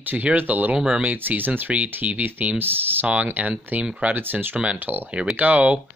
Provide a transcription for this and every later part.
to hear the Little Mermaid Season 3 TV theme song and theme credits instrumental. Here we go.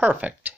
Perfect.